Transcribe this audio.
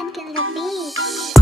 pumpkin the beast.